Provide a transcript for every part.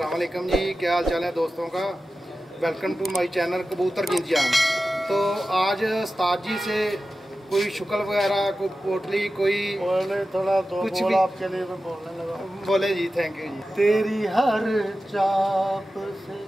वालेकुम जी। क्या हाल चाल है दोस्तों का? वेलकम टू माय चैनल कबूतर जिंदजान तो आज उस्ताद जी से कोई शुक्ल वगैरह कोई पोटली कोई बोले थोड़ा दो कुछ बोल भी- आपके लिए मैं बोलने लगा बोले जी थैंक यू जी। तेरी हर चाप से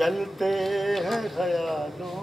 जलते हैं ख्यालों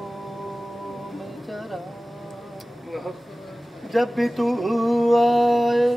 में जरा। जब भी तू आए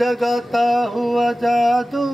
जगाता हुआ जादू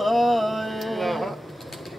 आए।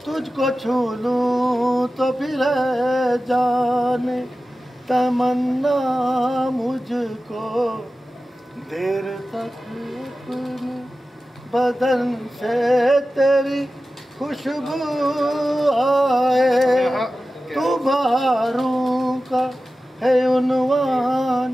तुझको छू लूँ तो फिर है जाने। तमन्ना मुझको देर तक अपने बदन से तेरी खुशबू आए। तू बहारों का है उनवान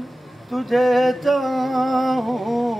तुझे चाहूँगा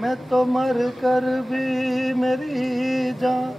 मैं तो मर कर भी मेरी जान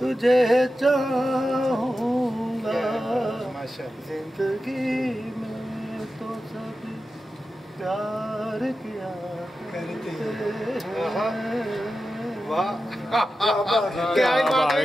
तुझे चाहूँगा माशाल्लाह जिंदगी में तो सभी प्यार किया करते हैं ਵਾਹ ਕੀ ਬਾਤ ਹੈ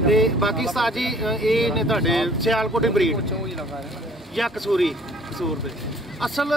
ਤੇ ਬਾਕੀ ਉਸਤਾਦ ਜੀ ਅ, ਇਹ ਨੇ ਤੁਹਾਡੇ ਸਿਆਲਕੋਟੇ ਬਰੀਡ ਜਾਂ ਕਸੂਰੀ ਕਸੂਰ ਦੇ ਅਸਲ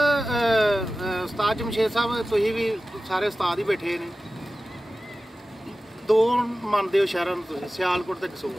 ਉਸਤਾਦ ਜਮਸ਼ੇਦ ਸਾਹਿਬ ਤੁਸੀਂ ਵੀ ਸਾਰੇ ਉਸਤਾਦ ਹੀ ਬੈਠੇ ਨੇ। ਦੋ ਮੰਨਦੇ ਹੋ ਸ਼ਹਿਰਾਂ ਨੂੰ ਤੁਸੀਂ ਸਿਆਲਕੋਟ ਤੇ ਕਸੂਰ।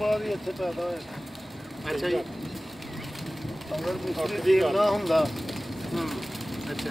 ਬਾਦ ਹੀ ਇੱਥੇ ਪੈਦਾ ਹੋਇਆ ਅੱਛਾ ਜੀ। ਅਗਰ ਮਿਸਤਰੀ ਦੇਵ ਨਾ ਹੁੰਦਾ। ਹੂੰ ਅੱਛਾ।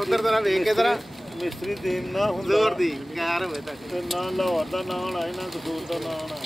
ਉਧਰ ਜ਼ਰਾ ਵੇਖ ਕੇ ਜ਼ਰਾ। ਮਿਸਤਰੀ ਦੇਵ ਨਾ ਹੁੰਦਾ। ਜ਼ੋਰ ਦੀ ਗੈਰ ਹੋਵੇ ਤੁਹਾਡੇ ਤੇ ਨਾ ਲਾਹੌਰ ਦਾ ਨਾਂ ਆਣਾ ਨਾ ਕਸੂਰ ਦਾ ਨਾਂ ਆਣਾ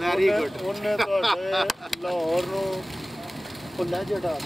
ਵੈਰੀ ਗੁੱਡ ਉਹਨੇ ਤੁਹਾਡੇ ਲਾਹੌਰ ਨੂੰ ਪੁੱਲਾ ਜੜਾ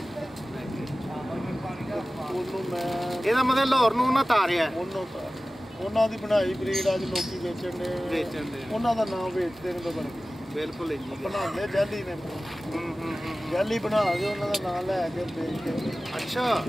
ਉਹਨੂੰ ਮੈਂ ਇਹਦਾ ਮਤਲਬ ਲਾਹੌਰ ਨੂੰ ਉਹਨਾਂ ਤਾਰਿਆ ਹੈ। ਉਹਨੂੰ ਤਾਂ ਉਹਨਾਂ ਦੀ ਬਣਾਈ ਬਰੀਡ ਅੱਜ ਲੋਕੀ ਵੇਚਣ ਦੇ ਵੇਚਣ ਦੇ। ਉਹਨਾਂ ਦਾ ਨਾਮ ਵੇਚਦੇ ਨੇ ਬਣ ਕੇ ਬਿਲਕੁਲ ਜੀ ਬਣਾਉਂਦੇ ਜੈਲੀ ਨੇ ਹੂੰ ਹੂੰ ਹੂੰ ਹੂੰ। ਜੈਲੀ ਬਣਾ ਕੇ ਉਹਨਾਂ ਦਾ ਨਾਮ ਲੈ ਕੇ ਵੇਚ ਕੇ ਅੱਛਾ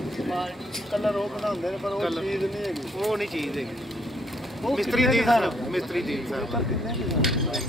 ਕਲਰ ਉਹ ਬਣਾਉਂਦੇ ਨੇ ਪਰ ਉਹ Colour। ਚੀਜ਼ ਨਹੀਂ ਹੈਗੀ ਉਹ ਨਹੀਂ ਚੀਜ਼ ਹੈਗੀ ਉਹ ਮਿਸਤਰੀ ਕਿੰਨੇ ਦੀ ਕੁ ਸਾਲ? ਮਿਸਤਰੀ ਦੀ ਉਹ ਪਰ ਕਿੰਨੇ ਕੁ ਸਾਲ?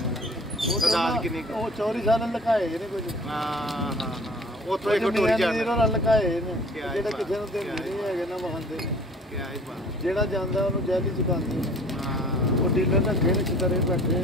ਉਹ ਤਾਂ ਨਾ- ਕਿੰਨੀ ਕੁ? ਉਹ ਚੋਰੀ ਸਾਲ ਲਕਾਏ ਨੇ ਕੁਝ ਹਾਂ ਹਾਂ ਹਾਂ ਉੱਥੋਂ ਇੱਕ ਟੋਰੀ ਟੋਰੀ ਜਾਂਦਾ ਨਾਲ ਲਕਾਏ ਨੇ ਜਿਹੜੇ ਕਿਸੇ ਨੂੰ ਦਿੰਦੇ ਨਹੀਂ ਹੈਗੇ ਨਾ ਵਹਾਂਦੇ ਨੇ ਜਿਹੜਾ ਜਾਂਦਾ ਉਹਨੂੰ ਜੈਲੀ ਚੁਕਾਉਂਦੇ ਨੇ। ਹਾਂ। ਉਹ ਡੀਲਰ ਰੱਖੇ ਨੇ ਚਤਰੇ ਬੈਠੇ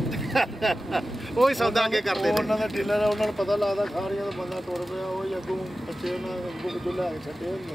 ਉਹ ਹੀ ਸੌਦਾ ਅੱਗੇ ਕਰਦੇ ਨੇ। ਉਹਨਾਂ ਦਾ ਡੀਲਰ ਆ ਉਹਨਾਂ ਨੂੰ ਪਤਾ ਲੱਗਦਾ ਖਾਰੀਆਂ ਦਾ ਬੰਦਾ ਟੁਰ ਪਿਆ ਉਹ ਹੀ ਅੱਗੋਂ ਬੱਚੇ ਉਹਨਾਂ ਅੱਗੋਂ ਪਿੱਛੋਂ ਲੈ ਕੇ ਛੱਡੇ ਹੁੰਦੇ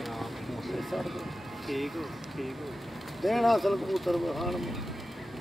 ਦੇ ਠੀਕ ਹੋ ਠੀਕ ਹੋ। ਦੇਣ ਹਾਸਲ ਕਬੂਤਰ ਖਾਣ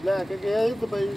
ਲੈ ਕੇ ਗਿਆ ਸੀ ਦੁਬਈ।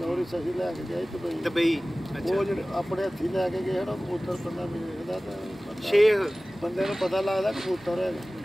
ਚੋਰੀ ਸਹੀ ਲੈ ਕੇ ਗਿਆ ਸੀ ਦੁਬਈ ਦੁਬਈ ਉਹ ਅੱਛਾ ਜਿਹੜੇ ਆਪਣੇ ਹੱਥੀ ਲੈ ਕੇ ਗਏ ਨਾ ਕਬੂਤਰ ਬੰਦਾ ਵੇਖਦਾ ਤਾਂ ਸ਼ੇਖ। ਬੰਦੇ ਨੂੰ ਪਤਾ ਲੱਗਦਾ ਕਬੂਤਰ ਹੈਗਾ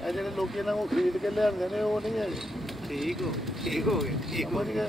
ਇਹ ਜਿਹੜੇ ਲੋਕੀ ਇਹਨਾਂ ਕੋਲ ਖਰੀਦ ਕੇ ਲਿਆਉਂਦੇ ਨੇ ਉਹ ਨਹੀਂ ਹੈਗੇ। ਠੀਕ ਹੋ ਠੀਕ ਹੋ ਗਏ ਠੀਕ ਹੋ ਗਏ।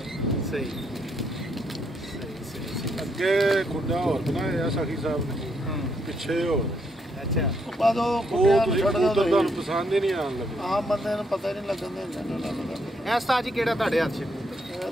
ਸਹੀ ਸਹੀ। ਸਹੀ ਸਹੀ ਅੱਗੇ ਖੁੱਡਾ ਹੋਰ ਬਣਾਇਆ ਸਖੀ ਸਾਹਿਬ ਨੇ। ਹੂੰ। ਪਿੱਛੇ ਹੋਰ। ਅੱਛਾ। ਉਹ ਉਹ ਕੁੱਤਿਆਂ ਨੂੰ ਤੁਸੀਂ ਛੱਡ ਕਬੂਤਰ ਦਿੰਦੇ ਤੁਹਾਨੂੰ ਪਸੰਦ ਹੀ ਨਹੀਂ ਆਉਣ ਲੱਗੇ। ਆਮ ਬੰਦੇ ਨੂੰ ਪਤਾ ਹੀ ਨਹੀਂ ਲੱਗਣ ਦਿੰਦੇ। ਨਾ ਲੱਗਦਾ ਐ ਉਸਤਾਦ ਜੀ ਕਿਹੜਾ ਤੁਹਾਡੇ ਹੱਥ 'ਚ?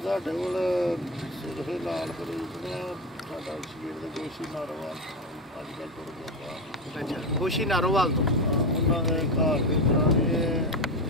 ਤੁਹਾਡੇ ਕੋਲ ਸੁਰਖੇ ਲਾਲ ਪਰੂਪ ਨੇ ਸਾਡਾ ਸ਼ੀਰ ਦੇ ਦੋਸ਼ੀ ਨਾਰਵਾ ਅੱਜ ਕੱਲ੍ਹ ਟੁਰ ਗਿਆ ਅੱਛਾ ਖੁਸ਼ੀ ਨਾਰੋਵਾਲ ਤੋਂ? ਉਹਨਾਂ ਦੇ ਘਰ ਦੇ ਪੁਰਾਣੇ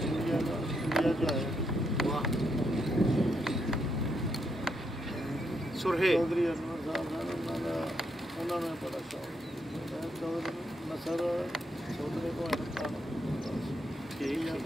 ਇੰਡੀਆ ਦਾ ਇੰਡੀਆ ਆਏ। ਵਾਹ। ਸੁਰਹੇ। ਚੌਧਰੀ ਅਨਵਰ ਸਾਹਿਬ ਨੇ ਉਹਨਾਂ ਦਾ ਉਹਨਾਂ ਨੂੰ ਸੀ। ਚੌਧਰੀ ਨਸਰ ਚੌਧਰੀ ਕੋ ਅਨਪਾਨ ਠੀਕ ਆਏ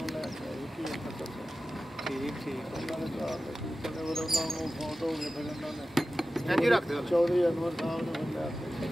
ਠੀਕ ਠੀਕ। ਉਹਨਾਂ ਦੇ ਘਰ ਦੇ ਕੂਤਰ ਦੇ ਵਰ ਉਹਨਾਂ ਨੂੰ ਫੋਨ ਹੋ। ਗਏ ਫਿਰ ਉਹਨਾਂ ਨੇ ਇੰਝ ਹੀ ਰੱਖ ਦਿਓ ਚੌਧਰੀ ਅਨਵਰ ਸਾਹਿਬ ਨੂੰ ਫਿਰ ਲੈ ਕੇ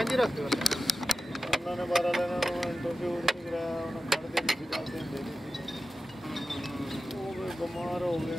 ਇੰਝ ਹੀ। ਰੱਖ ਦਿਓ ਉਹਨਾਂ ਨੇ ਬਾਰਾ ਲੈਣਾ ਉਹ ਇੰਟਰਵਿਊ ਨਹੀਂ ਕਰਾਇਆ ਉਹਨਾਂ ਖੜਦੇ ਨਹੀਂ ਸੀ ਕਰਦੇ ਹੁੰਦੇ ਸੀ। ਉਹ ਬਿਮਾਰ ਹੋ ਗਏ।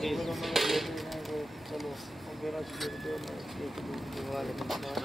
ਫਿਰ ਉਹਨਾਂ ਨੇ ਚਲੋ। ਤੇ ਅੱਛਾ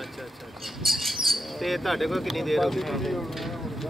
ਅੱਛਾ ਅੱਛਾ। ਤੁਹਾਡੇ ਕੋਲ ਕਿੰਨੀ ਦੇਰ ਹੋ ਗਈ?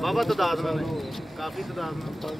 ਬਾਬਾ ਤਦਾਦ ਨਾਲ ਕਾਫੀ ਤਦਾਦ ਨਾਲ।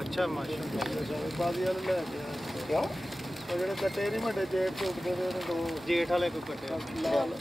ਅੱਛਾ ਮਾਸ਼ਾਅੱਲਾ। ਬਾਦੀ ਵਾਲੇ ਲੈ ਕੇ ਆਏ। ਕਿਉਂ? ਉਹ ਜਿਹੜੇ ਕੱਟੇ ਨਹੀਂ ਵੱਡੇ ਜੇਠ ਤੋਂ ਉੱਠਦੇ ਨੇ ਦੋ। ਜੇਠ ਵਾਲੇ ਕੋਈ ਕੱਟਿਆ ਲਾਲ।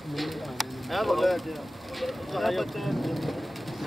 ਹੈ ਉਹ ਬਾਬਾ? ਲੈ ਕੇ ਆ। ਬੱਚੇ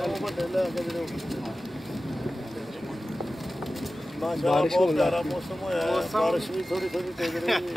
ਉਹ ਵੱਡੇ ਲੈ ਕੇ ਜਿਹੜੇ ਮਾਸ਼ਾਅੱਲਾ ਬਹੁਤ ਪਿਆਰਾ ਮੌਸਮ ਹੋਇਆ ਹੈ। ਮੌਸਮ- ਬਾਰਿਸ਼ ਵੀ ਥੋੜੀ ਥੋੜੀ ਡਿੱਗ ਰਹੀ।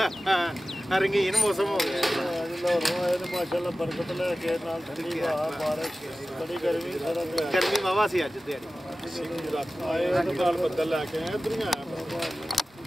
ਹੈ ਰੰਗੀਨ ਮੌਸਮ ਹੋ ਗਿਆ। ਅੱਜ ਲਾਹੌਰੋਂ ਆਏ ਨੇ ਮਾਸ਼ਾਅੱਲਾ ਬਰਕਤ ਲੈ ਕੇ ਨਾਲ ਠੰਡੀ ਹਵਾ ਬਾਰਿਸ਼ ਬੜੀ ਗਰਮੀ ਸਾਰਾ ਦਿਨ ਗਰਮੀ ਵਾਵਾ ਸੀ ਅੱਜ ਦਿਹਾੜੀ। ਆਏ ਨਾਲ ਬੱਦਲ ਲੈ ਕੇ ਆਏ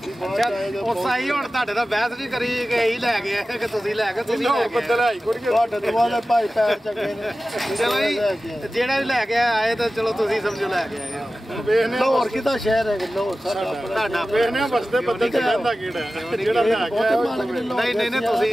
ਹੀ ਆਇਆ ਬਾਅਦ ਚ ਆਏ ਜਦੋਂ ਉਸ ਆਈ ਹੁਣ ਤੁਹਾਡੇ ਨਾਲ ਬਹਿਸ ਨਹੀਂ ਕਰੀ ਕਿ ਇਹੀ ਲੈ ਗਏ ਕਿ ਤੁਸੀਂ ਲੈ ਕੇ ਤੁਸੀਂ ਲੈ ਗਏ ਆਈ ਕੁੜੀਏ ਤੁਹਾਡੇ ਤੋਂ ਇਹ ਭਾਈ ਪੈਰ ਚੱਕੇ ਨੇ। ਚਲੋ ਜੀ ਜਿਹੜਾ ਵੀ ਲੈ ਕੇ ਆਏ ਤਾਂ ਚਲੋ ਤੁਸੀਂ ਸਮਝੋ ਲੈ ਕੇ ਆਏ। ਵੇਖਨੇ ਲਾਹੌਰ ਕਿਦਾ ਸ਼ਹਿਰ ਹੈ ਲਾਹੌਰ? ਸਾਡਾ ਤੁਹਾਡਾ ਵੇਖਨੇ ਆ ਬਸਦੇ ਬੱਦਲ ਤੇ ਕਹਿੰਦਾ ਕਿਹੜਾ ਹੈ। ਜਿਹੜਾ ਲੈ ਕੇ ਉਹ ਨਹੀਂ ਨਹੀਂ ਨਹੀਂ ਤੁਸੀਂ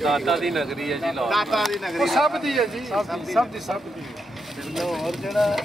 ਦਾਤਾ ਦੀ ਨਗਰੀ ਹੈ ਜੀ ਲਾਹੌਰ। ਦਾਤਾ ਦੀ ਨਗਰੀ ਸਭ ਦੀ ਹੈ ਜੀ ਸਭ ਦੀ ਸਭ ਦੀ ਲਾਹੌਰ ਜਿਹੜਾ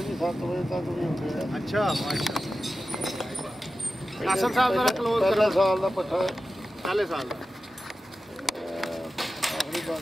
ਜੀ 7 ਵਜੇ ਤੱਕ ਵੀ ਹੁੰਦੇ ਆ ਅੱਛਾ ਮਾਸ਼ਾ ਹਾਸਨ ਸਾਹਿਬ ਜਰਾ ਕਲੋਜ਼ ਪਹਿਲਾ ਕਰੋ। ਸਾਲ ਦਾ ਪੱਠਾ ਪਹਿਲੇ ਸਾਲ ਦਾ।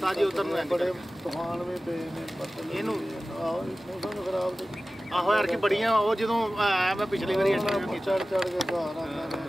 ਸਾਜੀ ਉੱਧਰ ਨੂੰ ਬੜੇ ਤੂਫਾਨ ਵੀ ਪਏ ਨੇ ਬੱਦਲ ਇਹਨੂੰ? ਆਹੋ ਮੌਸਮ ਖਰਾਬ ਦੇ ਆਹੋ ਯਾਰ ਕਿ ਬੜੀਆਂ ਉਹ ਜਦੋਂ ਆਇਆ ਮੈਂ ਪਿਛਲੀ ਵਾਰੀ ਇੰਟਰਵਿਊ ਕੀਤਾ। ਚੜ ਚੜ ਕੇ ਘਰ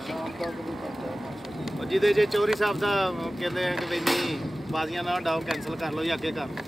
ਸ਼ਾਮ ਤੱਕ ਵੀ ਕਰਦਾ ਉਹ ਜਿਹਦੇ ਜੇ ਚੋਰੀ ਸਾਹਿਬ ਦਾ ਕਹਿੰਦੇ ਆ ਕਿ ਨਹੀਂ ਬਾਜ਼ੀਆਂ ਨਾ ਡਾਓ ਕੈਨਸਲ ਕਰ ਲਓ ਜਾਂ ਅੱਗੇ ਕਰ। ਲਓ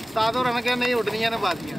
ਉਸਤਾਦ ਹੋਰਾਂ ਨੇ ਕਿਹਾ ਨਹੀਂ ਉੱਡਣੀਆਂ ਨੇ ਬਾਜ਼ੀਆਂ।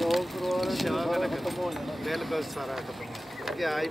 ਦੋ ਕਰੋੜ ਦੇ ਸ਼ਾਹ ਸਾਰਾ ਕਨਕ। ਖਤਮ ਹੋ ਜਾਣਾ ਬਿਲਕੁਲ ਸਾਰਾ ਖਤਮ ਕੀ ਆਈ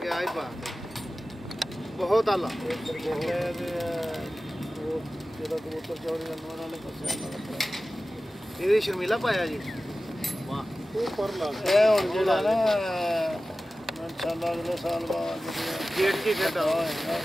ਕੀ ਆਈ ਬਾਤ ਬਹੁਤ ਆਲਾ ਇਹ ਤੇ ਉਹ ਜਿਹੜਾ ਕਬੂਤਰ ਚੌੜੀ ਰੰਗਵਾਂ ਵਾਲੇ ਪਾਸੇ ਆਉਂਦਾ ਲੱਗਾ ਇਹਦੀ ਸ਼ਰਮੀਲਾ ਪਾਇਆ ਜੀ। ਵਾਹ ਉਹ ਪਰ ਲਾ ਇਹ ਹੁਣ ਜਿਹੜਾ ਨਾ ਇਨਸ਼ਾਅੱਲਾ ਅਗਲੇ ਸਾਲ ਬਾਅਦ ਗੇਟ ਕੀ ਖੇਡਾ ਹੋਏਗਾ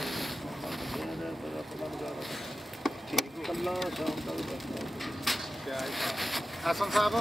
ਇਹਦੇ ਪਰ ਆਪਣਾ ਗੁਜ਼ਾਰਾ ਠੀਕ ਕੱਲਾ ਸ਼ਾਮ ਤੱਕ ਬਸਦਾ ਹਾਸਨ ਸਾਹਿਬ?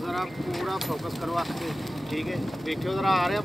ਜ਼ਰਾ ਪੂਰਾ ਫੋਕਸ ਕਰੋ ਅੱਖ ਤੇ, ਠੀਕ ਹੈ? ਦੇਖਿਓ ਜ਼ਰਾ ਆ ਰਿਹਾ।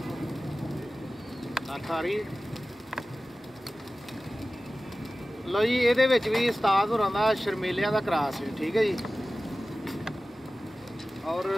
ਅੱਖ ਆ ਰਹੀ ਲਓ ਜੀ, ਇਹਦੇ ਵਿੱਚ ਵੀ ਉਸਤਾਦ ਹੋਰਾਂ ਦਾ ਸ਼ਰਮੇਲਿਆਂ ਦਾ ਕਰਾਸ ਹੈ ਠੀਕ ਹੈ ਜੀ? ਔਰ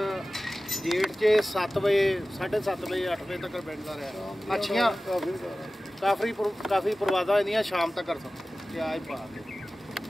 ਜੇਠ 'ਚ 7 ਵਜੇ 7:30 ਵਜੇ 8 ਵਜੇ ਤੱਕ ਬੈਠਦਾ ਰਿਹਾ ਅੱਛੀਆਂ, ਕਾਫੀ ਗੁਜ਼ਾਰਾ ਕਾਫੀ ਪਰ- ਕਾਫੀ ਪ੍ਰਵਾਦਾ ਇਹਦੀਆਂ ਸ਼ਾਮ ਤੱਕ ਕਰ ਸਕਦੇ। ਕੀ ਆਈ ਬਾਤ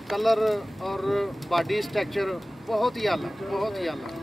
ਕਲਰ ਔਰ ਬਾਡੀ ਸਟਰਕਚਰ ਬਹੁਤ ਹੀ ਆਲਾ, ਬਹੁਤ ਹੀ ਆਲਾ।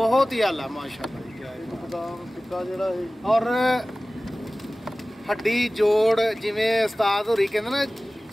ਬਹੁਤ ਹੀ ਆਲਾ ਮਾਸ਼ਾਅੱਲਾ। ਜੀ ਕਿਆ ਇੱਕ ਬਦਾਮ ਟਿੱਕਾ ਜਿਹੜਾ ਸੀ ਔਰ ਹੱਡੀ ਜੋੜ ਜਿਵੇਂ ਉਸਤਾਦ ਹੋਰੀ ਕਹਿੰਦੇ ਨਾ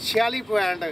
46 ਪੁਆਇੰਟ।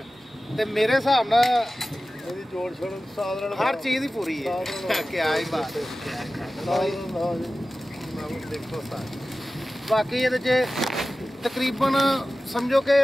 ਤੇ ਮੇਰੇ ਹਿਸਾਬ ਨਾਲ ਇਹਦੀ ਜੋੜ ਛੋੜ ਸਾਧਨ ਹਰ ਚੀਜ਼ ਹੀ ਪੂਰੀ ਹੈ। ਕੀ ਆਈ ਬਾਤ ਹੈ ਹਾਂ ਜੀ। ਦੇਖੋ ਸਾਰ। ਬਾਕੀ ਇਹਦੇ 'ਚ ਤਕਰੀਬਨ ਸਮਝੋ ਕਿ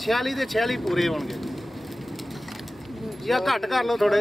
46 ਦੇ 46 ਪੂਰੇ ਹੋਣਗੇ। ਜਾਂ ਘੱਟ ਕਰ ਲਓ ਥੋੜੇ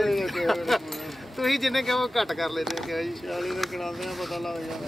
ਤੁਸੀਂ ਜਿੰਨੇ ਕਹੋ ਘੱਟ ਕਰ ਲੈਂਦੇ ਹੋ ਕਿਹਾ ਜੀ? 46 ਦੇ ਕਿਣਾਉਂਦੇ ਆ ਪਤਾ ਲੱਗ ਜਾਂਦਾ।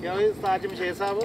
ਕਿਹਾ ਜੀ? ਉਸਤਾਦ ਜਮਸ਼ੇਦ ਸਾਹਿਬ।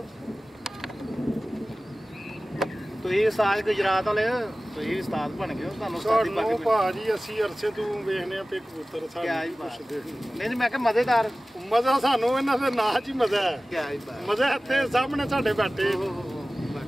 ਤੁਸੀਂ ਉਸਤਾਦ ਗੁਜਰਾਤ ਵਾਲੇ ਤੁਸੀਂ ਉਸਤਾਦ ਬਣ ਗਏ ਹੋ ਤੁਹਾਨੂੰ ਉਸਤਾਦੀ ਪੱਗ ਮਿਲੀ। ਭਾਜੀ ਅਸੀਂ ਅਰਸੇ ਤੋਂ ਵੇਖਨੇ ਆ ਪੇ ਕਬੂਤਰ ਜੀ ਸਾਨੂੰ। ਪੁੱਛਦੇ। ਨਹੀਂ ਨਹੀਂ ਮੈਂ ਕਿਹਾ ਮਜ਼ੇਦਾਰ। ਮਜ਼ਾ ਸਾਨੂੰ ਇਹਨਾਂ ਦੇ ਨਾਂ 'ਚ ਹੀ ਮਜ਼ਾ ਹੈ। ਕਿਆ ਹੀ ਬਾਤ। ਮਜ਼ਾ ਇੱਥੇ ਸਾਹਮਣੇ ਸਾਡੇ ਬੈਠੇ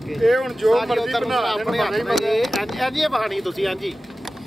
ਇਹ ਹੁਣ ਜੋ ਮਰਜ਼ੀ ਬਣਾ ਆਪਣੇ ਹੱਥ ਮਜ਼ਾ ਹੀ ਨਾਲ ਇਹ ਇੰਜ ਇੰਜ ਹੀ ਬਹਾਣੀ ਤੁਸੀਂ ਹਾਂਜੀ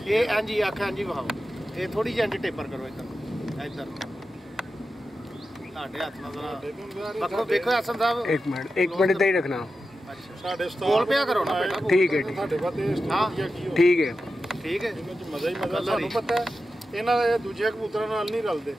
ਇਹ ਇੰਜ ਹੀ ਅੱਖ ਇੰਜ ਹੀ ਵਹਾਓ ਇਹ ਥੋੜੀ ਜਿਹੀ ਐਂਟੀ ਟੇਪਰ ਕਰੋ ਇੱਧਰ ਇੱਧਰ ਤੁਹਾਡੇ ਹੱਥ ਨਾਲ ਜ਼ਰਾ ਬੱਕੋ ਵੇਖੋ ਸਾਹਿਬ। 1 ਮਿੰਟ 1 ਮਿੰਟ ਤੇ ਹੀ ਰੱਖਣਾ। ਸਾਡੇ ਸਟਾਫ ਬੋਲ ਪਿਆ ਕਰੋ ਨਾ ਬੇਟਾ। ਠੀਕ ਹੈ ਠੀਕ ਹੈ। ਠੀਕ ਹੈ। ਠੀਕ ਹੈ। ਮਜ਼ਾ ਹੀ ਮਜ਼ਾ। ਸਾਨੂੰ ਪਤਾ ਇਹਨਾਂ ਦੇ ਦੂਜੇ ਕਬੂਤਰਾਂ ਨਾਲ ਨਹੀਂ ਰਲਦੇ।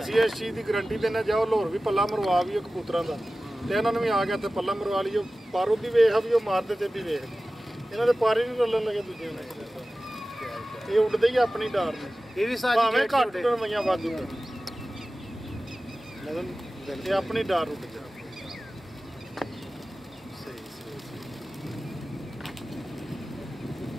ਅਸੀਂ ਇਸ ਚੀਜ਼ ਦੀ ਗਾਰੰਟੀ ਦੇਣਾ ਜਾਓ ਲਾਹੌਰ ਵੀ ਪੱਲਾ ਮਰਵਾ ਵੀ ਕਬੂਤਰਾਂ ਦਾ। ਤੇ ਇਹਨਾਂ ਨੂੰ ਵੀ ਆ ਗਿਆ ਤੇ ਪੱਲਾ ਮਰਵਾ ਲਈਓ ਪਾਰੋ ਵੀ ਵੇਖ ਵੀ ਉਹ ਮਾਰਦੇ ਤੇ ਵੀ ਵੇਖ। ਇਹਨਾਂ ਦੇ ਪਾਰੇ ਨਹੀਂ ਰਲਣ ਲੱਗੇ ਦੂਜੇ ਨਾਲ ਇਹ ਉੱਡਦੇ ਹੀ ਆਪਣੀ ਡਾਰ ਨੇ। ਇਹ ਵੀ ਸਾਜੀ ਭਾਵੇਂ ਘੱਟ। ਟਰਮੀਆਂ ਵਾਧੂ ਨੇ ਲੇਕਿਨ ਇਹ ਆਪਣੀ ਡਾਰ ਉੱਡ ਜਾ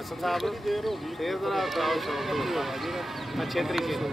ਹਸਨ ਸਾਹਿਬ ਦੇਰ ਹੋ ਗਈ। ਫੇਰ ਜ਼ਰਾ ਕਰਾਓ ਸ਼ੌਕ ਅੱਛੇ ਤਰੀਕੇ ਨਾਲ।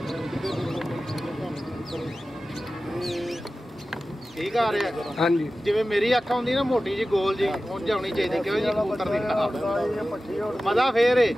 ਠੀਕ ਆ ਰਿਹਾ ਹਾਂਜੀ। ਜਿਵੇਂ ਮੇਰੀ ਅੱਖ ਆਉਂਦੀ ਨਾ ਮੋਟੀ ਜੀ ਗੋਲ ਜੀ ਉਂਝ ਆਉਣੀ ਚਾਹੀਦੀ ਕਿਉਂ ਜੀ? ਕਬੂਤਰ ਦੀ ਖਾਬ ਮਜ਼ਾ ਫੇਰ ਏ।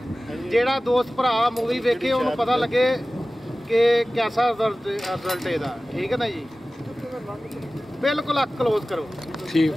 ਜਿਹੜਾ ਦੋਸਤ ਭਰਾ ਮੂਵੀ ਵੇਖੇ ਉਹਨੂੰ ਪਤਾ ਲੱਗੇ ਕਿ ਕਿਹਦਾ ਰਿਜ਼ਲਟ ਇਹਦਾ। ਠੀਕ ਹੈ ਨਾ ਜੀ? ਬਿਲਕੁਲ ਅੱਖ ক্লোਜ਼ ਕਰੋ। ਠੀਕ।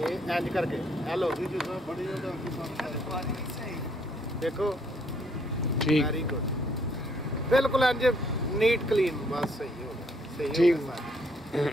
ਇਹ ਕਰਕੇ। ਹੈਲੋ ਦੇਖੋ। ਠੀਕ। ਵੈਰੀ ਗੁੱਡ ਬਿਲਕੁਲ ਐਂਜ ਨੀਟ ਕਲੀਨ ਬਸ ਸਹੀ ਹੋ ਗਿਆ। ਸਹੀ ਹੋ ਗਿਆ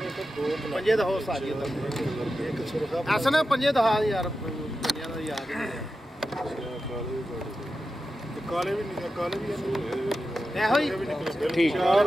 ਦੇਖੋ ਦੋ ਬਲਾਕ ਪੰਜੇ ਦਾ ਹੋ ਸਾਜੀ ਦਾ ਇੱਕ ਸੁਰਖਾ ਅਸਨ ਪੰਜੇ ਦਾ ਹਾਂ ਯਾਰ ਪੰਜਿਆਂ ਦਾ ਯਾਦ ਕਾਲੇ ਵੀ ਨਹੀਂ ਕਾਲੇ ਵੀ ਨਹੀਂ ਇਹੋ ਹੀ। ਠੀਕ। ਚਾਰ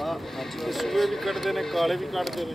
ਤੇ ਸੂਏ ਵੀ ਕੱਢਦੇ ਨੇ ਕਾਲੇ ਵੀ ਕੱਢਦੇ ਨੇ।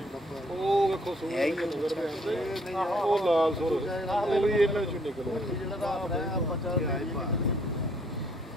ਉਹ ਵੇਖੋ ਸੂਏ ਵੀ ਨਜ਼ਰ ਆਉਂਦੇ ਉਹ ਲਾਲ ਸੁਰ ਉਹ ਵੀ ਇਹਨਾਂ ਚੋਂ ਨਿਕਲਦਾ ਜਿਹੜਾ ਦਾ ਆਪਣਾ ਬੱਚਾ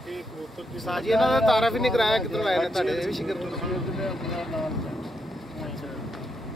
ਇਹ ਕਬੂਤਰ ਦੀ ਉਸਤਾਦ ਜੀ ਇਹਨਾਂ ਦਾ ਤਾਰਫ ਹੀ ਨਹੀਂ ਕਰਾਇਆ ਕਿੱਧਰ ਆਏ ਨੇ ਤੁਹਾਡੇ? ਵੀ ਸ਼ਿਕਰ ਤੋਂ ਜਿਹੜੇ ਆਪਣਾ ਨਾਲ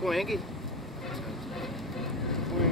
ਹੋਏਗੀ ਕੋਈ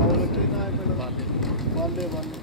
ਔਰ ਕੀ ਨਾ ਹੈ ਪਹਿਲਾਂ ਬਾਲੇ ਬਾਲੇ।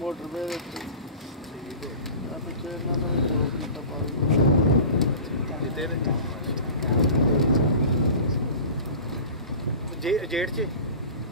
ਮੋਟਰ ਵੇ ਦੇ ਪਿੱਛੇ ਇਹਨਾਂ ਨੇ ਜੇ ਜੇਠ ਚ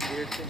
ਜੇਠ ਚ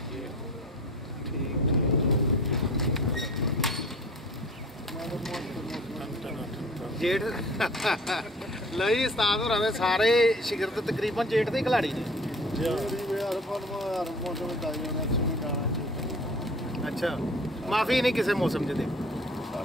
ਜੇਠ ਲਈ ਉਸਤਾਦ ਹੋਰਾਂ ਦੇ ਸਾਰੇ ਸ਼ਿਗਰਦ ਤਕਰੀਬਨ ਜੇਠ ਦੇ ਹੀ ਖਿਲਾੜੀ ਨੇ। ਜਿਹੜੀ ਅੱਛਾ। ਮਾਫੀ ਨਹੀਂ ਕਿਸੇ ਮੌਸਮ 'ਚ ਦੇ।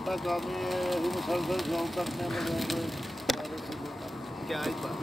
ਮੁਸਲਸਲ ਸ਼ੌਂਕ ਕਰਦੇ ਹਾਂ ਬੜੇ ਸਾਰੇ ਚੀਜ਼ਾਂ ਕਿਆ ਹੀ ਬਾਤ।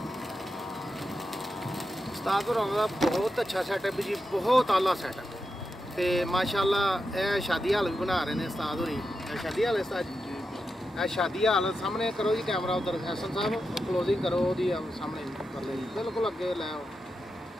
ਉਸਤਾਦ ਹੋਰਾਂ ਦਾ ਬਹੁਤ ਅੱਛਾ ਸੈਟਅਪ ਜੀ ਬਹੁਤ ਆਲਾ ਸੈਟਅਪ ਤੇ ਮਾਸ਼ਾਅੱਲਾ ਇਹ ਸ਼ਾਦੀ ਹਾਲ ਵੀ ਬਣਾ ਰਹੇ ਨੇ ਉਸਤਾਦ ਹੋਰੀ। ਇਹ ਸ਼ਾਦੀ ਹਾਲ ਹੈ ਉਸਤਾਦ ਜੀ? ਇਹ ਸ਼ਾਦੀ ਹਾਲ ਸਾਹਮਣੇ ਕਰੋ ਜੀ ਕੈਮਰਾ ਉਧਰ ਐਸਨ ਸਾਹਿਬ। ਕਲੋਜ਼ਿੰਗ ਕਰੋ ਉਹਦੀ ਸਾਹਮਣੇ ਕਰ ਲੈ ਜੀ। ਬਿਲਕੁਲ ਅੱਗੇ ਲੈ ਆਓ।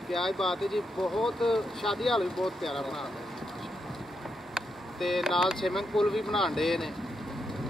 ਕਿਆ ਹੀ ਬਾਤ ਹੈ ਜੀ ਬਹੁਤ ਸ਼ਾਦੀ ਹਾਲ ਵੀ ਬਹੁਤ ਪਿਆਰਾ ਬਣਾ ਰਹੇ ਤੇ ਨਾਲ ਸਵਿਮਿੰਗ ਪੂਲ ਵੀ ਬਣਾਉਣ ਦੇ ਨੇ।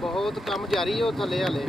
ਬਹੁਤ ਕੰਮ ਜਾਰੀ ਹੈ ਉਹ ਥੱਲੇ ਹਾਲੇ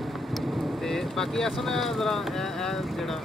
ਤੇ ਬਾਕੀ ਅਸਨ ਜ਼ਰਾ ਇਹ ਜਿਹੜਾ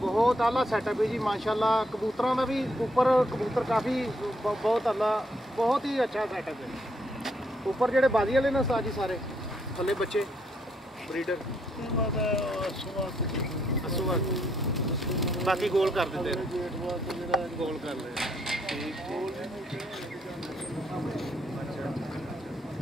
ਬਹੁਤ ਆਲਾ ਸੈਟਅਪ ਹੈ ਜੀ ਮਾਸ਼ਾਅੱਲਾ। ਕਬੂਤਰਾਂ ਦਾ ਵੀ ਉੱਪਰ ਕਬੂਤਰ ਕਾਫੀ ਬਹੁਤ ਆਲਾ ਬਹੁਤ ਹੀ ਅੱਛਾ ਸੈਟਅਪ ਹੈ। ਉੱਪਰ ਜਿਹੜੇ ਬਾਦੀ ਵਾਲੇ ਨੇ ਉਸਤਾਦ ਜੀ ਸਾਰੇ ਥੱਲੇ ਬੱਚੇ ਬਰੀਡਰ ਤੇ ਅਸੂਆ ਬਾਕੀ ਗੋਲ ਕਰ ਦਿੰਦੇ ਨੇ। ਗੋਲ ਕਰ ਲਏ।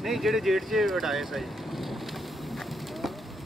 ਨਹੀਂ, ਜਿਹੜੇ ਜੇਠ 'ਚ ਉਡਾਏ ਸਾਈ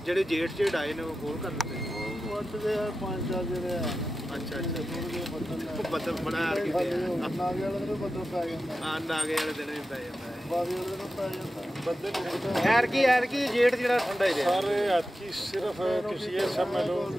ਜਿਹੜੇ ਜੇਠ 'ਚ ਉਡਾਏ ਨੇ, ਉਹ ਗੋਲ ਕਰ ਦਿੰਦੇ ਉਹ ਵੱਧ ਗਏ ਆ ਪੰਜ ਚਾਰ ਜਿਹੜੇ ਆ। ਅੱਛਾ ਅੱਛਾ। ਥੋੜੇ ਬੱਦਲ ਆ ਬੱਦਲ ਬਣਾ ਕੇ ਆ। ਨਾਗੇ ਵਾਲੇ ਦੇ ਬੱਦਲ ਪੈ ਜਾਂਦਾ। ਆ ਨਾਗੇ ਵਾਲੇ ਦਿਨ ਵੀ ਪੈ ਜਾਂਦਾ ਹੈ। ਬਾਦੀ ਵਾਲੇ ਨੂੰ ਪੈ ਜਾਂਦਾ। ਬੰਦੇ ਨੂੰ ਐਰ ਕੀ ਐਰ ਕੀ ਜੇਠ ਜਿਹੜਾ ਠੰਡਾ ਹੀ ਰਿਹਾ। ਸਾਰੇ ਅੱਜ ਸਿਰਫ ਕਿਸੇ ਇਹ ਸਮਝ ਲਓ।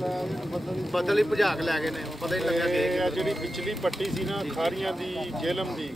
ਬੱਦਲ ਹੀ ਭਜਾ ਕੇ ਲੈ ਗਏ ਨੇ ਪਤਾ ਹੀ ਲੱਗਾ ਇਹ ਆ ਕਿ ਜਿਹੜੀ ਪਿਛਲੀ ਪੱਟੀ ਸੀ ਨਾ ਖਾਰੀਆਂ ਦੀ ਜੇਲਮ ਦੀ।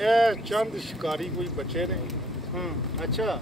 ਇਹ ਚੰਦ ਸ਼ਿਕਾਰੀ ਕੋਈ ਬੱਚੇ ਨੇ। ਹੂੰ। ਅੱਛਾ।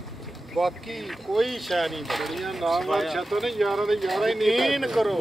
ਬਾਕੀ ਕੋਈ ਸ਼ੈ ਨਹੀਂ ਬੜੀਆਂ ਨਾਲ ਨਾਲ ਛੱਤੋਂ ਨੇ ਯਾਰਾਂ ਦੇ ਯਾਰਾਂ ਹੀ ਨੀਨ ਕਰੋ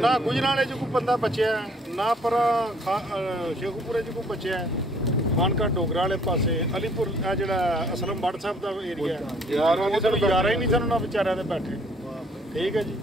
ਨਾ ਗੁਜਰਾਲੇ ਚ ਕੋਈ ਬੰਦਾ ਬਚਿਆ ਨਾ ਪਰ ਸ਼ੇਖੂਪੁਰੇ ਚ ਕੋਈ ਬਚਿਆ। ਖਾਨਕਾ ਡੋਗਰਾ ਵਾਲੇ ਪਾਸੇ ਅਲੀਪੁਰ ਆ ਜਿਹੜਾ ਅਸਲਮ ਬੱਟ ਸਾਹਿਬ ਦਾ ਏਰੀਆ ਯਾਰਾਂ ਨੇ ਸਾਨੂੰ ਯਾਰਾਂ ਹੀ ਨਹੀਂ ਸਾਨੂੰ ਨਾ ਵਿਚਾਰਿਆਂ ਦੇ ਬੈਠੇ। ਠੀਕ ਹੈ ਜੀ।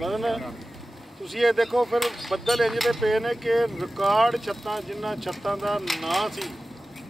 ਮਤਲਬ ਤੁਸੀਂ ਇਹ ਦੇਖੋ ਫਿਰ ਬੱਦਲ ਇੰਜ ਦੇ ਪਏ ਨੇ ਕਿ ਰਿਕਾਰਡ ਛੱਤਾਂ ਜਿੰਨਾ ਛੱਤਾਂ ਦਾ ਨਾਂ ਸੀ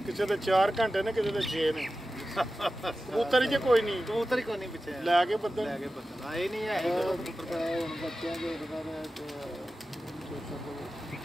ਕਿਸੇ ਦੇ 4 ਘੰਟੇ ਨੇ ਕਿਸੇ ਦੇ 6 ਨੇ। ਕਬੂਤਰ ਹੀ ਜੇ ਕੋਈ ਨਹੀਂ। ਕਬੂਤਰ ਹੀ ਕੋਈ ਨਹੀਂ ਪਿੱਛੇ। ਲੈ ਕੇ ਬੱਦਲ। ਲੈ ਕੇ ਬੱਦਲ। ਆਏ ਨਹੀਂ ਹੈ ਕਬੂਤਰ ਇਹ ਹੁਣ ਬੱਚਿਆਂ ਦੇ ਛੋਟਾ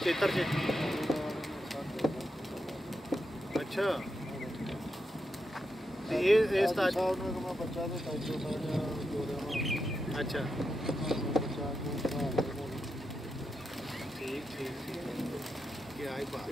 ਖੇਤਰ 'ਚ ਅੱਛਾ। ਤੇ ਇਹ ਇਸ ਤਾਂ ਸਾਹਿਬ ਨੂੰ ਮੈਂ ਬੱਚਾ ਦੇ ਤਾਈ ਛੋਟਾ ਜਿਹਾ ਦੋ ਰਿਹਾ ਅੱਛਾ। ਠੀਕ ਠੀਕ। ਕੀ ਆਈ ਬਾਤ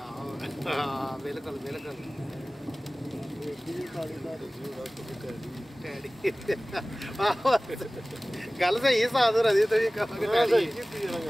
ਆਹੋ, ਹਾਂ ਬਿਲਕੁਲ ਬਿਲਕੁਲ। ਗੱਲ ਸਹੀ ਸਾਧ ਰਦੀ ਤੁਸੀਂ ਕਹੋਗੇ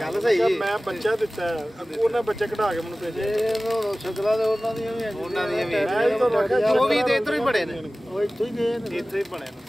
ਗੱਲ ਸਹੀ ਮੈਂ ਬੱਚਾ ਦਿੱਤਾ ਅੱਗੋਂ ਉਹਨੇ ਬੱਚੇ ਕਢਾ ਕੇ ਮੈਨੂੰ ਭੇਜੇ ਇਹ ਸ਼ਕਲਾਂ ਦੇ ਉਹਨਾਂ ਦੀਆਂ ਵੀ ਉਹਨਾਂ ਦੀਆਂ ਵੀ ਉਹ ਵੀ ਤੇ ਇੱਧਰੋਂ ਹੀ ਬੜੇ ਨੇ। ਉਹ ਇੱਥੇ ਹੀ ਗਏ ਨੇ। ਇੱਥੇ ਹੀ ਬਣੇ ਨੇ।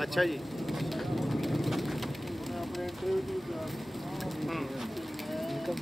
ਅੱਛਾ ਜੀ ਉਹਨੇ ਆਪਣੇ ਇੰਟਰਵਿਊ ਦੀ ਹੂੰ ਮੈਂ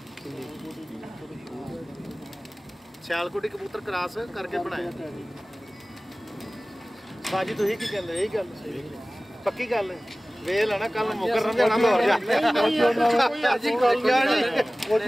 ਸਿਆਲਕੋਟੀ ਕਬੂਤਰ ਕਰਾਸ ਕਰਕੇ ਬਣਾਇਆ। ਬਾਜੀ ਤੁਸੀਂ ਕੀ ਕਹਿੰਦੇ? ਇਹ ਗੱਲ ਸਹੀ ਪੱਕੀ ਗੱਲ ਹੈ। ਵੇਲ ਆ ਨਾ ਕੱਲ ਮੁਕਰ ਨਾ ਜਾਣਾ ਲਾਹੌਰ ਜਾ। ਉਹ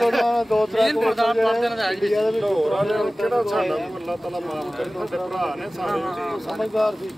ਉਹਨਾਂ ਦੋ ਤਰ੍ਹਾਂ ਦੇ ਨਾਲ ਇੰਡੀਆ ਦੇ ਵੀ ਲਾਹੌਰ ਵਾਲੇ ਕਿਹੜਾ ਸਾਡਾ ਅੱਲਾਹ ਤਾਲਾ ਮਾਫ ਕਰੇ ਤੁਹਾਡੇ ਭਰਾ ਨੇ ਸਾਰੇ ਸਮਝਦਾਰ ਸੀ।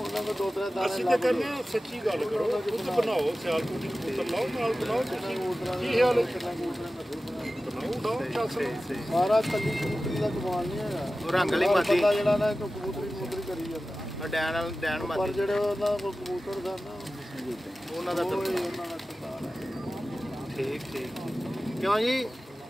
ਉਹਨਾਂ ਦੇ ਦੋ ਤਰ੍ਹਾਂ ਦਾਣੇ ਅਸੀਂ ਤੇ ਕਹਿੰਦੇ ਸੱਚੀ ਗੱਲ ਕਰੋ ਖੁਦ ਬਣਾਓ ਸਿਆਲਕੋਟੀ ਕਬੂਤਰ ਲਾਓ ਨਾਲ ਬਣਾਓ ਤੁਸੀਂ। ਕੀ ਹਾਲ? ਹੈ?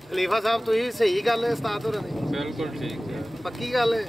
ਖਲੀਫਾ ਸਾਹਿਬ ਤੁਸੀਂ ਸਹੀ ਗੱਲ ਹੈ ਉਸਤਾਦ ਹੋਰਾਂ ਦੀ? ਬਿਲਕੁਲ ਠੀਕ ਹੈ। ਪੱਕੀ ਗੱਲ ਹੈ?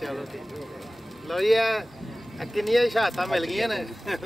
ਚਲੋ ਠੀਕ। ਲਓ ਜੀ ਕਿੰਨੀਆਂ ਇਸ਼ਾਰਤਾਂ ਮਿਲ ਗਈਆਂ ਨੇ।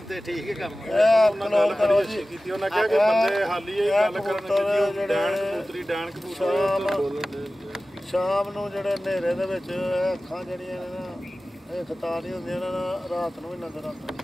ਤੇ ਠੀਕ ਹੈ ਕੰਮ। ਇਹ ਉਹਨਾਂ ਨਾਲ ਕਰੋ ਜੀ ਕੀਤੀ ਉਹਨਾਂ ਕਿਹਾ ਕਿ ਬੰਦੇ ਹਾਲੀ ਇਹ ਗੱਲ ਕਰਨ ਕਿ ਡੈਣ ਕਬੂਤਰੀ ਡੈਣ ਕਬੂਤਰੀ। ਸ਼ਾਮ ਨੂੰ ਜਿਹੜੇ ਹਨੇਰੇ ਦੇ ਵਿੱਚ ਅੱਖਾਂ ਜਿਹੜੀਆਂ ਨੇ ਨਾ ਇਹ ਖਤਾ ਨਹੀਂ ਹੁੰਦੀਆਂ ਇਹਨਾਂ ਨਾਲ ਰਾਤ ਨੂੰ ਵੀ ਨਜ਼ਰ ਆਉਂਦਾ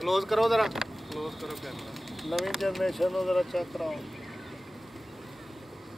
ਕਲੋਜ਼ ਕਰੋ ਜ਼ਰਾ। ਕਲੋਜ਼ ਕਰੋ ਕੈਮਰਾ ਨਵੀਂ ਜਨਰੇਸ਼ਨ ਨੂੰ ਜ਼ਰਾ ਚੈੱਕ ਕਰਾਓ।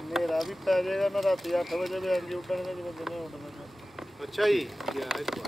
ਹਨੇਰਾ ਵੀ ਪੈ ਜਾਏਗਾ ਨਾ ਰਾਤੀ 8 ਵਜੇ ਵੀ ਇੰਜ ਉੱਠਣਗੇ ਜਿਵੇਂ ਦਿਨੇ ਉੱਠਦੇ ਨੇ ਅੱਛਾ ਜੀ। ਉਸਤਾਦ ਜੀ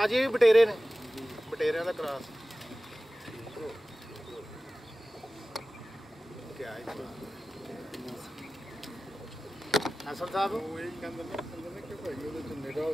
ਇਹ ਵੀ ਬਟੇਰੇ ਨੇ। ਬਟੇਰਿਆਂ ਦਾ ਕਰਾਸ। ਹੈ ਹਸਨ ਸਾਹਿਬ? ਉਹ ਇਹ ਕਹਿੰਦੇ ਨੇ ਕਹਿੰਦੇ ਨੇ ਕਿ ਭਾਈ ਉਹਦੇ ਚ ਨਿਰਾ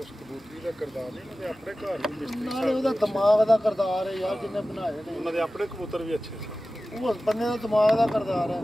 ਉਸ ਕਬੂਤਰੀ ਦਾ ਕਰਦਾਰ ਨਹੀਂ ਉਹਦੇ ਆਪਣੇ ਘਰ ਵੀ ਮਿਸਤਰੀ ਨਾਲੇ ਉਹਦਾ ਦਿਮਾਗ ਦਾ ਕਰਦਾਰ ਹੈ ਯਾਰ ਜਿੰਨੇ ਬਣਾਏ ਨੇ। ਉਹਨਾਂ ਦੇ ਆਪਣੇ ਕਬੂਤਰ ਵੀ ਅੱਛੇ ਸੀ ਉਹ ਬੰਦੇ ਦਾ ਦਿਮਾਗ ਦਾ ਕਰਦਾਰ ਹੈ।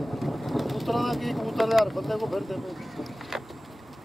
ਕਬੂਤਰਾਂ ਦਾ ਕੀ ਕਬੂਤਰ ਦੇ ਹਰ ਬੰਦੇ ਕੋ ਫਿਰਦੇ ਪਏ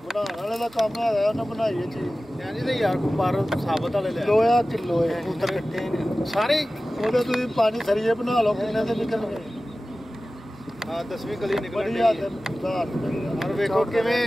ਬਣਾਉਣ ਵਾਲੇ ਦਾ ਕੰਮ ਹੈਗਾ ਉਹਨੇ ਬਣਾਈ ਇਹ ਚੀਜ਼। ਕਹਿੰਦੇ ਤੇ ਯਾਰ ਕੋ ਪਰ ਸਾਬਤ ਵਾਲੇ ਲੈ ਲੋਹਾ ਕਿਲੋ ਹੈ ਕਬੂਤਰ ਕੱਟੇ ਨੇ। ਸਾਰੇ ਉਹਦੇ ਤੁਸੀਂ ਪੰਜ ਸਰੀਏ ਬਣਾ ਲਓ ਕਿੰਨੇ ਦੇ ਵਿਕਣਗੇ ਆ 10ਵੀਂ ਗਲੀ ਨਿਕਲਣ ਬੜੀ ਹੱਦ ਔਰ ਵੇਖੋ ਕਿਵੇਂ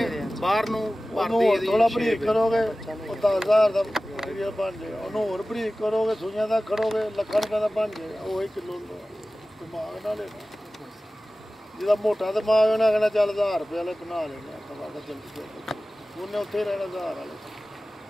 ਬਾਹਰ ਨੂੰ ਉਹਨੂੰ ਭਰਤੀ ਹੋਰ ਥੋੜਾ ਬਰੀਕ। ਕਰੋਗੇ ਉਹ 10000 ਦਾ ਮਟੀਰੀਅਲ ਬਣ ਜਾਏਗਾ ਉਹਨੂੰ ਹੋਰ ਬਰੀਕ ਕਰੋਗੇ ਸੂਈਆਂ ਦਾ ਖੜੋਗੇ ਲੱਖਾਂ ਰੁਪਏ ਦਾ ਬਣ ਜਾਏਗਾ ਉਹ ਹੀ ਕਿਲੋ ਦਿਮਾਗ ਨਾਲ ਲੈਣਾ ਜਿਹਦਾ ਮੋਟਾ ਦਿਮਾਗ ਉਹਨਾਂ ਕਹਿੰਦਾ ਚੱਲ 1000 ਰੁਪਏ ਵਾਲੇ ਬਣਾ ਲੈਣੇ ਆ ਕਵਾ ਦਾ ਜਲਦੀ ਜਲਦੀ। ਉਹਨੇ ਉੱਥੇ ਹੀ ਰਹਿਣਾ 1000 ਵਾਲੇ।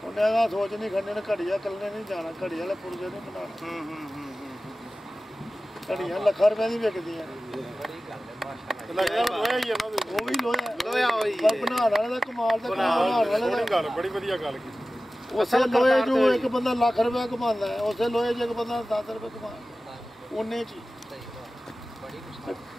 ਉਹਨੇ ਆਗਾ ਸੋਚ ਨਹੀਂ ਖੰਨੇ ਨੇ ਘੜੀਆਂ ਕੱਲਨੇ ਨਹੀਂ ਜਾਣਾ ਘੜੀ ਵਾਲੇ ਪੁਰਜੇ ਨਹੀਂ ਬਣਾਉਣਾ। ਹੂੰ ਹੂੰ ਹੂੰ ਹੂੰ ਘੜੀਆਂ ਲੱਖਾਂ ਰੁਪਏ ਦੀ ਵਿਕਦੀਆਂ ਤੇ ਹੀ ਆ ਉਹ ਵੀ ਲੋਹਾ ਲੋਹਾ ਹੋਈ ਪਰ ਬਣਾਉਣ ਵਾਲੇ ਦਾ ਕਮਾਲ ਦਾ ਬਣਾਉਣ ਵਾਲੇ ਦਾ। ਸੋਹਣੀ ਗੱਲ ਬੜੀ ਵਧੀਆ ਗੱਲ ਕੀਤੀ। ਉਸੇ ਲੋਹੇ ਜੋ ਇੱਕ ਬੰਦਾ ਲੱਖ ਰੁਪਏ ਕਮਾਉਂਦਾ ਹੈ ਉਸੇ ਲੋਹੇ 'ਚ ਇੱਕ ਬੰਦਾ 10 ਰੁਪਏ ਕਮਾਉਂਦਾ ਉਹਨੇ ਚ ਹੀ।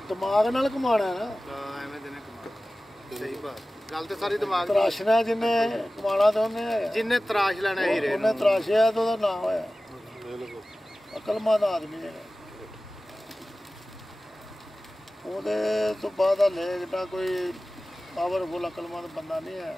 ਦਿਮਾਗ ਨਾਲ ਕਮਾਣਾ ਹੈ ਨਾ। ਹਾਂ ਐਵੇਂ ਦੇ ਨੇ। ਸਹੀ ਬਾਤ। ਗੱਲ ਤੇ ਸਾਰੀ ਦਿਮਾਗ ਤਰਾਸ਼ਣਾ ਜਿੰਨੇ ਕਮਾਣਾ ਤੇ ਉਹਨੇ ਹੈ। ਜਿੰਨੇ ਤਰਾਸ਼ ਲੈਣਾ ਹੀਰੇ ਨੂੰ। ਉਹਨੇ ਤਰਾਸ਼ਿਆ ਤੇ ਉਹਦਾ ਨਾਮ ਹੋਇਆ ਅਕਲਮੰਦ ਆਦਮੀ ਹੈ ਉਹਦੇ ਤੋਂ ਬਾਅਦ ਆ ਲੇਖਟਾ ਕੋਈ ਪਾਵਰਫੁਲ ਅਕਲਮੰਦ ਬੰਦਾ ਨਹੀਂ ਹੈ।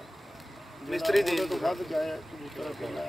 ਮਿਸਤਰੀ ਦੀ ਤੋਂ ਵੱਧ ਜਾਏ ਕਬੂਤਰ ਪਹਿਲਾਂ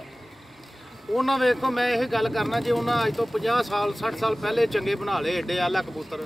ਉਹਨਾਂ ਵੇਖੋ, ਮੈਂ ਇਹ ਗੱਲ ਕਰਨਾ, ਜੇ ਉਹਨਾਂ ਅੱਜ ਤੋਂ 50 ਸਾਲ 60 ਸਾਲ ਪਹਿਲੇ ਚੰਗੇ ਬਣਾ ਲਏ ਏਡੇ ਆਲਾ ਕਬੂਤਰ।